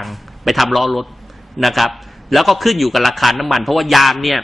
างไปทำล้อรถนะครับ แล้วก็ขึ้นอยู่กับราคาน้ำมัน เพราะว่ายางเนี่ย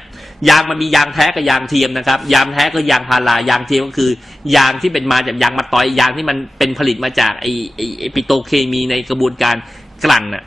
ยางมันมียางแท้กับยางเทียมนะครับ ยางแท้ก็ยางพารายางเทียมก็คือ ยางที่เป็นมาจากยางมาตอยยางที่มันเป็นผลิตมาจากไอไอไอปิโตเคมีในกระบวนการกลั่นน่ะ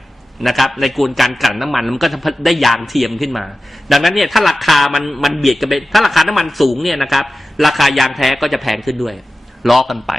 นะครับในกระบวนการกลั่นน้ำมันมันก็จะได้ยางเทียมขึ้นมา ดังนั้นเนี่ยถ้าราคามันมันเบียดกันไปถ้าราคาน้ำมันสูงเนี่ยนะครับราคายางแท้ก็จะแพงขึ้นด้วยล้อกันไป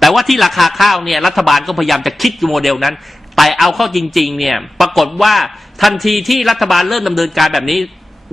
แต่ว่าที่ราคาข้าวเนี่ยรัฐบาลก็พยายามจะคิดโมเดลนั้น แต่เอาเข้าจริง ๆ เนี่ย ปรากฏว่าทันทีที่รัฐบาลเริ่มดำเนินการแบบนี้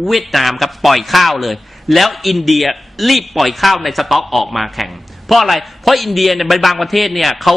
เวียดนามครับปล่อยข้าวเลย แล้วอินเดียรีบปล่อยข้าวในสต็อกออกมาแข่ง เพราะอะไร เพราะอินเดียเนี่ยบางประเทศเนี่ยเขา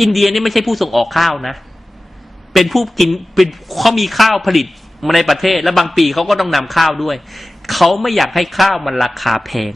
อินเดียนี่ไม่ใช่ผู้ส่งออกข้าวนะ เป็นผู้กินเป็นเขามีข้าวผลิตมาในประเทศ และบางปีเขาก็ต้องนำข้าวด้วย เขาไม่อยากให้ข้าวมันราคาแพง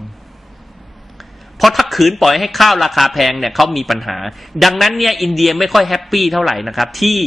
เพราะถ้าขืนปล่อยให้ข้าวราคาแพงเนี่ยเขามีปัญหา ดังนั้นเนี่ยอินเดียไม่ค่อยแฮปปี้เท่าไหร่นะครับ ที่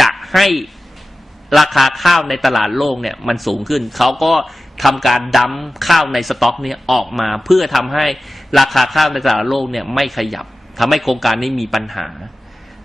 จะให้ราคาข้าวในตลาดโลกเนี่ยมันสูงขึ้น เขาก็ทำการดั้มข้าวในสต็อกเนี่ยออกมาเพื่อทำให้ราคาข้าวในตลาดโลกเนี่ยไม่ขยับทำให้โครงการนี้มีปัญหา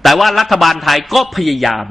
แต่ว่ารัฐบาลไทยก็พยายาม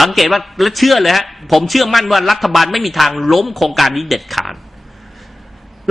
สังเกตว่าและเชื่อเลยฮะผมเชื่อมั่นว่ารัฐบาลไม่มีทางล้มโครงการนี้เด็ดขาด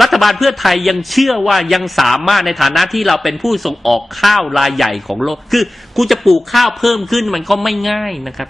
รัฐบาลเพื่อไทยยังเชื่อว่ายังสามารถในฐานะที่เราเป็นผู้ส่งออกข้าวรายใหญ่ของโลก คือกูจะปลูกข้าวเพิ่มขึ้นมันก็ไม่ง่ายนะครับ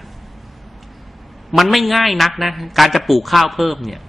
มันไม่ง่ายนักนะ การจะปลูกข้าวเพิ่มเนี่ย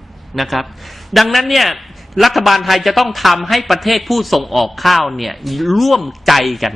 นะครับ ดังนั้นเนี่ย รัฐบาลไทยจะต้องทำให้ประเทศผู้ส่งออกข้าวเนี่ย ร่วมใจกัน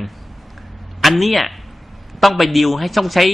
อันเนี้ยต้องไปดิวให้ต้องใช้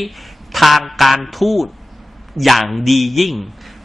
ทางการทูตอย่างดียิ่ง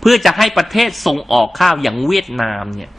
เพื่อจะให้ประเทศส่งออกข้าวอย่างเวียดนามเนี่ย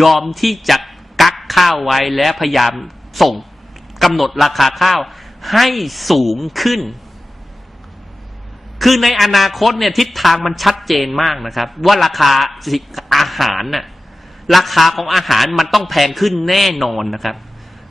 ยอมที่จะกักข้าวไว้และพยายามส่งกำหนดราคาข้าวให้สูงขึ้น คือในอนาคตเนี่ยทิศทางมันชัดเจนมากนะครับ ว่าราคาอาหารน่ะราคาของอาหารมันต้องแพงขึ้นแน่นอนนะครับ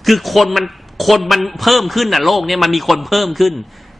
คือคนมันคนมันเพิ่มขึ้นน่ะโลกเนี่ยมันมีคนเพิ่มขึ้น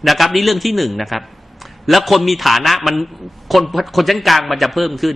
นะครับ นี่เรื่องที่หนึ่งนะครับ แล้วคนมีฐานะมันคนคนชั้นกลางมันจะเพิ่มขึ้น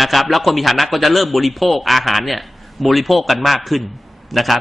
นะครับ แล้วคนมีฐานะก็จะเริ่มบริโภคอาหารเนี่ยบริโภคกันมากขึ้นนะครับ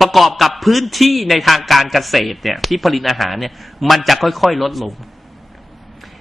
ประกอบกับพื้นที่ในทางการเกษตรเนี่ยที่ผลิตอาหารเนี่ยมันจะค่อยๆลดลง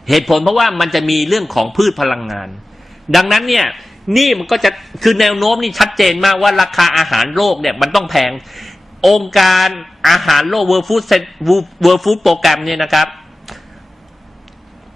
เหตุผลเพราะว่ามันจะมีเรื่องของพืชพลังงาน ดังนั้นเนี่ยนี่มันก็จะคือแนวโน้มนี่ชัดเจนมากว่าราคาอาหารโลกเนี่ยมันต้องแพงองค์การอาหารโลก World Food World Food Program เนี่ยนะครับ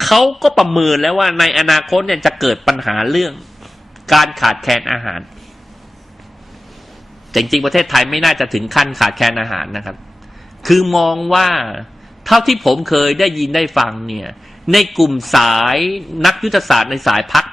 เขาก็ประเมินแล้วว่าในอนาคตเนี่ยจะเกิดปัญหาเรื่อง การขาดแคลนอาหาร จริงๆประเทศไทยไม่น่าจะถึงขั้นขาดแคลนอาหารนะครับ คือมองว่าเท่าที่ผมเคยได้ยินได้ฟังเนี่ย ในกลุ่มสายนักยุทธศาสตร์ในสายพัก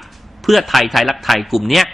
เพื่อไทยไทยรักไทยกลุ่มเนี้ย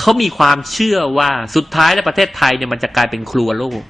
เขามีความเชื่อว่าสุดท้ายแล้วประเทศไทยเนี่ยมันจะกลายเป็นครัวโลก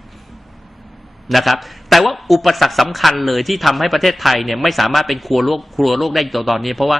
นะครับ แต่ว่าอุปสรรคสำคัญเลยที่ทำให้ประเทศไทยเนี่ยไม่สามารถเป็นครัวโลกครัวโลกได้ตัวตอนนี้ เพราะว่า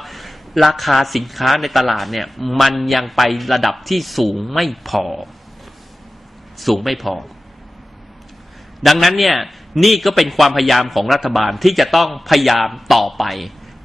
ราคาสินค้าในตลาดเนี่ย มันยังไประดับที่สูงไม่พอ สูงไม่พอ ดังนั้นเนี่ยนี่ก็เป็นความพยายามของรัฐบาลที่จะต้องพยายามต่อไป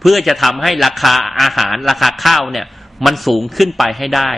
เพื่อจะทำให้ราคาอาหารราคาข้าวเนี่ย มันสูงขึ้นไปให้ได้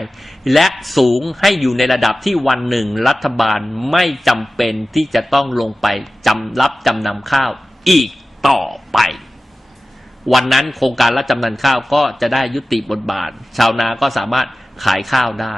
และสูงให้อยู่ในระดับที่วันหนึ่งรัฐบาลไม่จำเป็นที่จะต้องลงไปจำรับจำนำข้าวอีกต่อไป วันนั้นโครงการรับจำนำข้าวก็จะได้ยุติบทบาท ชาวนาก็สามารถขายข้าวได้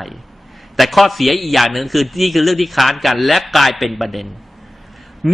แต่ข้อเสียอีกอย่างหนึ่งคือนี่คือเรื่องที่ค้านกันและกลายเป็นประเด็น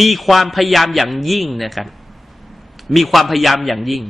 มีความพยายามอย่างยิ่งนะครับ มีความพยายามอย่างยิ่ง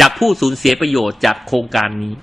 จากผู้สูญเสียประโยชน์จากโครงการนี้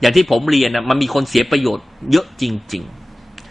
อย่างที่ผมเรียนนะมันมีคนเสียประโยชน์เยอะจริง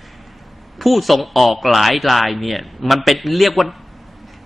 ๆ ผู้ส่งออกหลายรายเนี่ย มันเป็นเรียกว่า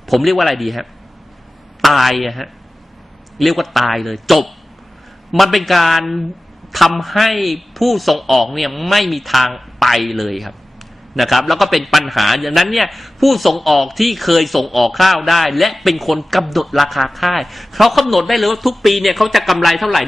ผมเรียกว่าอะไรดีครับตายฮะ เรียกว่าตายเลย จบ มันเป็นการทำให้ผู้ส่งออกเนี่ยไม่มีทางไปเลยครับนะครับ แล้วก็เป็นปัญหาอย่างนั้นเนี่ยผู้ส่งออกที่เคยส่งออกข้าวได้ และเป็นคนกำหนดราคาข้าวเขากำหนดได้เลยว่าทุกปีเนี่ยเขาจะกำไรเท่าไหร่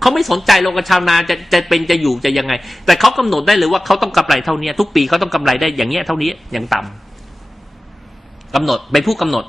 เขาไม่สนใจโลกบชาวนาจะจะเป็นจะอยู่จะยังไง แต่เขากำหนดได้เลยว่าเขาต้องกำไรเท่านี้ทุกปีเขาต้องกำไรได้อย่างเงี้ยเท่านี้อย่างต่ำกำหนดเป็นผู้กำหนด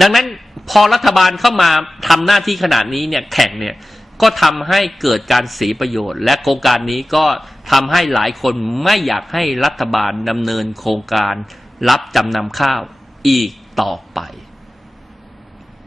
ดังนั้นพอรัฐบาลเข้ามาทำหน้าที่ขนาดนี้เนี่ยแข่งเนี่ยก็ทำให้เกิดการเสียประโยชน์ และโครงการนี้ก็ทำให้หลายคนไม่อยากให้รัฐบาลดำเนินโครงการรับจำนำข้าวอีกต่อไป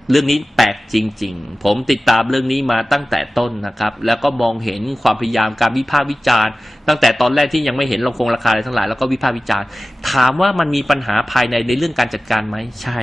เรื่องนี้แปลกจริง ๆ ผมติดตามเรื่องนี้มาตั้งแต่ต้นนะครับ แล้วก็มองเห็นความพยายามการวิพากษ์วิจารณ์ ตั้งแต่ตอนแรกที่ยังไม่เห็นเราคงราคาอะไรทั้งหลายแล้วก็วิพากษ์วิจารณ์ ถามว่ามันมีปัญหาภายในในเรื่องการจัดการไหมใช่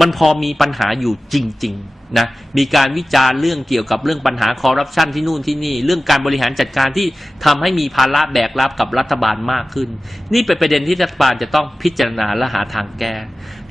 มันพอมีปัญหาอยู่จริง ๆ นะ มีการวิจารณ์เรื่องเกี่ยวกับเรื่องปัญหาคอร์รัปชันที่นู่นที่นี่ เรื่องการบริหารจัดการที่ทำให้มีภาระแบกรับกับรัฐบาลมากขึ้น นี่เป็นประเด็นที่รัฐบาลจะต้องพิจารณาและหาทางแก้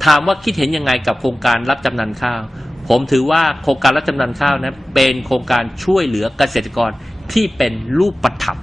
ถามว่าคิดเห็นยังไงกับโครงการรับจำนำข้าว ผมถือว่าโครงการรับจำนำข้าวนะเป็นโครงการช่วยเหลือเกษตรกรที่เป็นรูปธรรม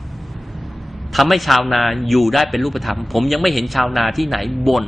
ทำให้ชาวนาอยู่ได้เป็นรูปธรรม ผมยังไม่เห็นชาวนาที่ไหนบ่น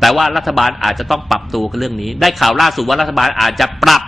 แต่ว่ารัฐบาลอาจจะต้องปรับตัวกับเรื่องนี้ ได้ข่าวล่าสุดว่ารัฐบาลอาจจะปรับ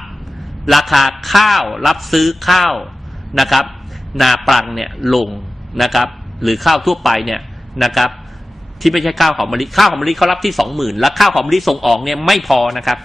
ราคาข้าวรับซื้อข้าวนะครับ นาปรังเนี่ยลงนะครับ หรือข้าวทั่วไปเนี่ยนะครับ ที่ไม่ใช่ข้าวหอมมะลิข้าวหอมมะลิเขารับที่สองหมื่นแล้วข้าวหอมมะลิส่งออกเนี่ยไม่พอนะครับ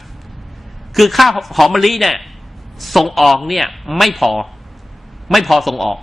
คือข้าวหอมมะลิเนี่ยส่งออกเนี่ยไม่พอ ไม่พอส่งออก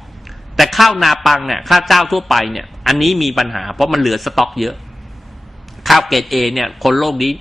แต่ข้าวนาปังเนี่ยข้าวเจ้าทั่วไปเนี่ย อันนี้มีปัญหาเพราะมันเหลือสต็อกเยอะ ข้าวเกรดเอเนี่ยคนโลกนี้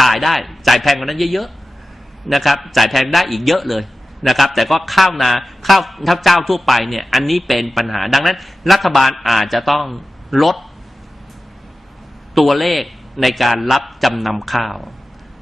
จ่ายได้จ่ายแพงกว่านั้นเยอะๆนะครับจ่ายแพงได้อีกเยอะเลยนะครับ แต่ก็ข้าวนาข้าวข้าวเจ้าทั่วไปเนี่ย อันนี้เป็นปัญหาดังนั้น รัฐบาลอาจจะต้องลดตัวเลขในการรับจำนำข้าว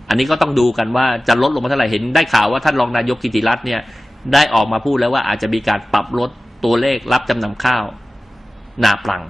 อันนี้ก็ต้องดูกันว่าจะลดลงมาเท่าไหร่เห็นได้ข่าวว่าท่านรองนายกกิติรัตน์เนี่ยได้ออกมาพูดแล้วว่าอาจจะมีการปรับลดตัวเลขรับจำนำข้าว นาปลัง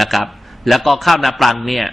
นะครับ แล้วก็ข้าวนาปลังเนี่ย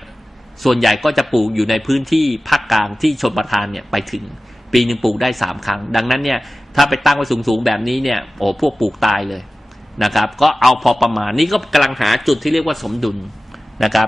ส่วนใหญ่ก็จะปลูกอยู่ในพื้นที่ภาคกลางที่ชนประทานเนี่ยไปถึง ปีหนึ่งปลูกได้สามครั้ง ดังนั้นเนี่ยถ้าไปตั้งไว้สูงๆแบบนี้เนี่ยโอ้พวกปลูกตายเลยนะครับ ก็เอาพอประมาณนี่ก็กำลังหาจุดที่เรียกว่าสมดุลนะครับ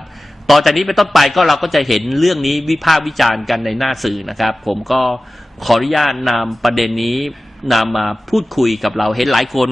ต่อจากนี้เป็นต้นไปก็เราก็จะเห็นเรื่องนี้วิพากษ์วิจารณ์กันในหน้าสื่อนะครับ ผมก็ขออนุญาตนำประเด็นนี้นำมาพูดคุยกับเราเห็นหลายคน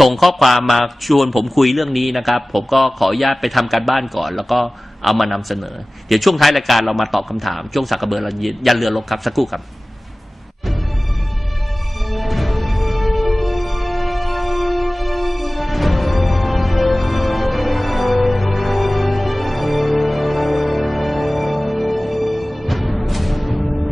ส่งข้อความมาชวนผมคุยเรื่องนี้นะครับ ผมก็ขออนุญาตไปทำการบ้านก่อน แล้วก็ เอามานำเสนอ เดี๋ยวช่วงท้ายรายการเรามาตอบคำถาม ช่วงสักกระเบือยันเรือลบครับสักครู่ครับ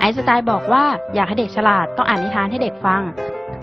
ไอน์สไตน์บอกว่าอยากให้เด็กฉลาดต้องอ่านนิทานให้เด็กฟัง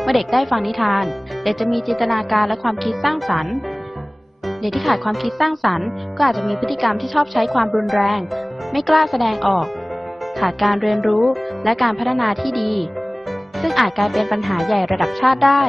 เมื่อเด็กได้ฟังนิทาน เด็กจะมีจินตนาการและความคิดสร้างสรรค์ เด็กที่ขาดความคิดสร้างสรรค์ ก็อาจจะมีพฤติกรรมที่ชอบใช้ความรุนแรง ไม่กล้าแสดงออก ขาดการเรียนรู้และการพัฒนาที่ดี ซึ่งอาจกลายเป็นปัญหาใหญ่ระดับชาติได้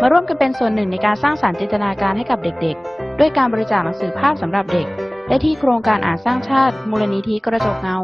มาร่วมกันเป็นส่วนหนึ่งในการสร้างสรรค์จินตนาการให้กับเด็กๆ ด้วยการบริจาคหนังสือภาพสำหรับเด็ก ได้ที่โครงการอ่านสร้างชาติ มูลนิธิกระจกเงา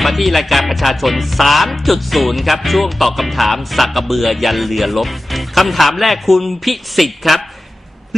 บกลับมาที่รายการประชาชน 3.0 ครับ ช่วงตอบคำถามสักกระเบือยันเรือลบคำถามแรกคุณพิสิทธิ์ครับ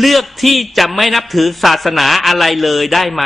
เลือกที่จะไม่นับถือศาสนาอะไรเลยได้ไหม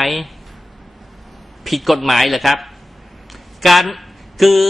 ผิดกฎหมายเหรอครับ การคือ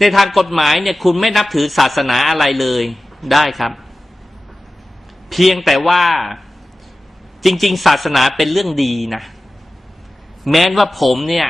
ในทางกฎหมายเนี่ยคุณไม่นับถือศาสนาอะไรเลยได้ครับ เพียงแต่ว่าจริง ๆ ศาสนาเป็นเรื่องดีนะ แม้นว่าผมเนี่ย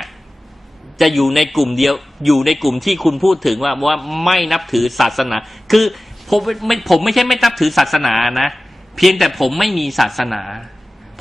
จะอยู่ในกลุ่มเดียว อยู่ในกลุ่มที่คุณพูดถึงว่าว่าไม่นับถือศาสนา คือผมไม่ผมไม่ใช่ไม่นับถือศาสนานะเพียงแต่ผมไม่มีศาสนา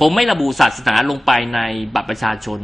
ผมไม่ระบุศาสนาลงไปในบัตรประชาชน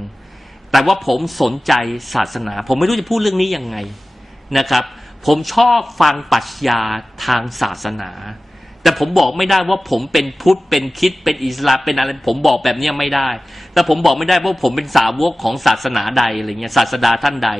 แต่ว่าผมสนใจศาสนา ผมไม่รู้จะพูดเรื่องนี้ยังไงนะครับ ผมชอบฟังปรัชญาทางศาสนา แต่ผมบอกไม่ได้ว่าผมเป็นพุทธเป็นคิดเป็นอิสลามเป็นอะไรผมบอกแบบนี้ไม่ได้ แต่ผมบอกไม่ได้ว่าผมเป็นสาวกของศาสนาใดอะไรเงี้ยศาสดาท่านใด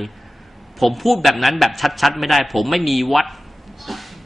ผมพูดแบบนั้นแบบชัดๆ ไม่ได้ ผมไม่มีวัด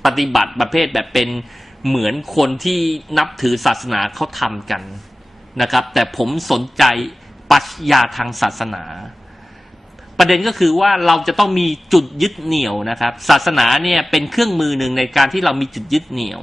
ปฏิบัติประเภทแบบเป็นเหมือนคนที่นับถือศาสนาเขาทำกันนะครับ แต่ผมสนใจปรัชญาทางศาสนา ประเด็นก็คือว่าเราจะต้องมีจุดยึดเหนี่ยวนะครับ ศาสนาเนี่ยเป็นเครื่องมือหนึ่งในการที่เรามีจุดยึดเหนี่ยว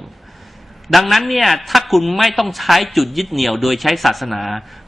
ดังนั้นเนี่ยถ้าคุณไม่ต้องใช้จุดยึดเหนี่ยว โดยใช้ศาสนา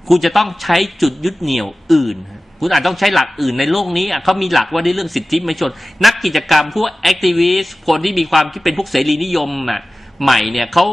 คุณจะต้องใช้จุดยึดเหนี่ยวอื่น คุณอาจต้องใช้หลักอื่นในโลกนี้อะเขามีหลักว่าในเรื่องสิทธิมนุษยชน นักกิจกรรมพวกแอคทิวิสต์คนที่มีความที่เป็นพวกเสรีนิยมอะใหม่เนี่ยเขา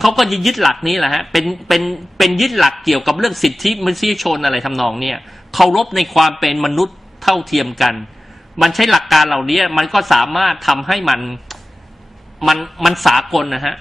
เขาก็จะยึดหลักนี้แหละฮะเป็นเป็นเป็นยึดหลักเกี่ยวกับเรื่องสิทธิมนุษยชนอะไรทำนองเนี่ยเคารพในความเป็นมนุษย์เท่าเทียมกัน มันใช้หลักการเหล่านี้มันก็สามารถทำให้มันมันมันสากลนะฮะ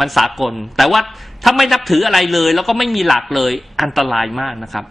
มันสากล แต่ว่าถ้าไม่นับถืออะไรเลย แล้วก็ไม่มีหลักเลยอันตรายมากนะครับ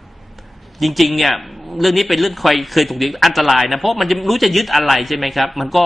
จริง ๆ เนี่ยเรื่องนี้เป็นเรื่องเคยเคยถูกยึดอันตรายนะเพราะมันจะรู้จะยึดอะไรใช่ไหมครับ มันก็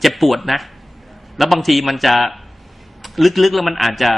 เจ็บปวดนะ แล้วบางทีมันจะลึกๆแล้วมันอาจจะ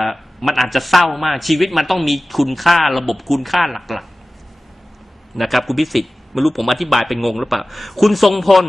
มันอาจจะเศร้ามากชีวิตมันต้องมีคุณค่าระบบคุณค่าหลักๆ นะครับ คุณพิสิทธิ ไม่รู้ผมอธิบายเป็นงงหรือเปล่า คุณทรงพล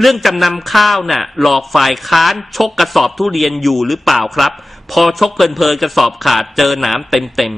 เรื่องจำนำข้าวน่ะ หลอกฝ่ายค้านชกกระสอบทุเรียนอยู่หรือเปล่าครับ พอชกเพลินๆกระสอบขาดเจอหนามเต็ม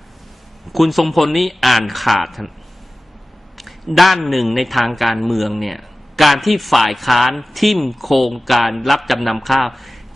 ๆ คุณทรงพลนี่อ่านขาดท่านด้านหนึ่งในทางการเมืองเนี่ย การที่ฝ่ายค้านทิมโครงการรับจำนำข้าว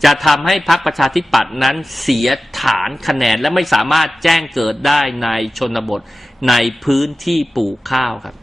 จะทำให้พรรคประชาธิปัตย์นั้นเสียฐานคะแนนและไม่สามารถแจ้งเกิดได้ในชนบทในพื้นที่ปลูกข้าวครับ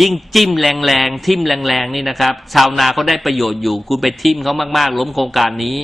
ยิ่งจิ้มแรงๆทิ่มแรงๆนี่นะครับ ชาวนาเขาได้ประโยชน์อยู่ คุณไปทิ่มเขามากๆ ล้มโครงการนี้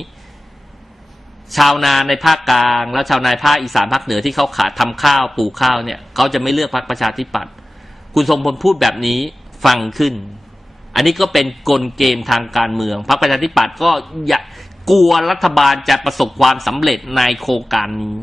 ชาวนาในภาคกลาง แล้วชาวนาภาคอีสานภาคเหนือที่เขาขาดทำข้าวปลูกข้าวเนี่ยเขาจะไม่เลือกพรรคประชาธิปัตย์คุณทรงพลพูดแบบนี้ฟังขึ้น อันนี้ก็เป็นกลเกมทางการเมือง พรรคประชาธิปัตย์ก็อย่ากลัวรัฐบาลจะประสบความสำเร็จในโครงการนี้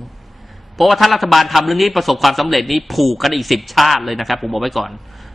เพราะว่าถ้ารัฐบาลทำเรื่องนี้ประสบความสำเร็จนี้ผูกกันอีกสิบชาติเลยนะครับ ผมบอกไว้ก่อน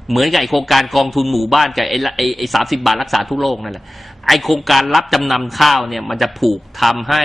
เหมือนกับไอโครงการกองทุนหมู่บ้านกับไอไอไอสามสิบาทรักษาทุกโรคนั่นแหละไอโครงการรับจำนำข้าวเนี่ย มันจะผูกทำให้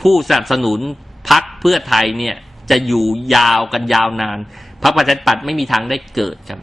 ผู้สนับสนุนพักเพื่อไทยเนี่ยจะอยู่ยาวกันยาวนานพรรคประชาธิปัตย์ไม่มีทางได้เกิดครับ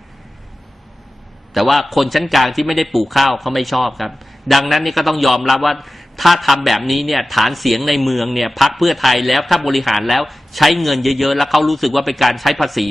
แต่ว่าคนชั้นกลางที่ไม่ได้ปลูกข้าวเขาไม่ชอบครับ ดังนั้นนี่ก็ต้องยอมรับว่าถ้าทำแบบนี้เนี่ยฐานเสียงในเมืองเนี่ยพักเพื่อไทยแล้วถ้าบริหารแล้วใช้เงินเยอะๆ แล้วเขารู้สึกว่าเป็นการใช้ภาษี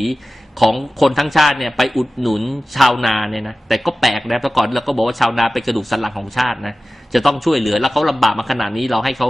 ของคนทั้งชาติเนี่ยไปอุดหนุนชาวนาเนี่ยนะแต่ก็แปลกนะแต่ก่อนเราก็บอกว่าชาวนาเป็นกระดูกสันหลังของชาตินะจะต้องช่วยเหลือแล้วเขาลำบากมาขนาดนี้เราให้เขา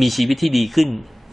มีชีวิตที่ดีขึ้น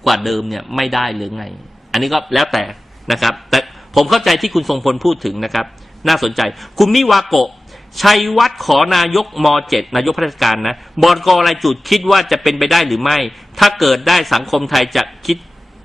กว่าเดิมเนี่ยไม่ได้หรือไง อันนี้ก็แล้วแต่นะครับ แต่ผมเข้าใจที่คุณทรงพลพูดถึงนะครับ น่าสนใจ คุณมิวาโกะชัยวัฒน์ขอนายกม .7 นายกราชการนะบอลกอรายจุดคิดว่าจะเป็นไปได้หรือไม่ ถ้าเกิดได้สังคมไทยจะคิด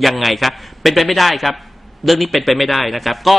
ยังไงครับ เป็นไปไม่ได้ครับ เรื่องนี้เป็นไปไม่ได้นะครับ ก็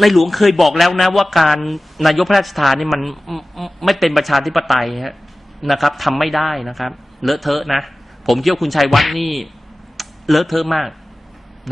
ในหลวงเคยบอกแล้วนะ ว่าการนายกพระราชทานนี่มันไม่เป็นประชาธิปไตยนะครับทำไม่ได้นะครับ เลอะเทอะนะ ผมคิดว่าคุณชัยวัฒน์นี่ เลอะเทอะมาก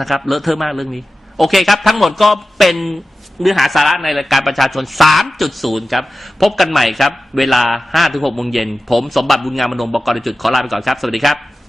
นะครับ เลอะเทอะมากเรื่องนี้ โอเคครับ ทั้งหมดก็เป็นเนื้อหาสาระในรายการประชาชน 3.0 ครับ พบกันใหม่ครับ เวลา 5-6โมงเย็น ผมสมบัติบุญงามมนงบกรจุดขอลาไปก่อนครับ สวัสดีครับ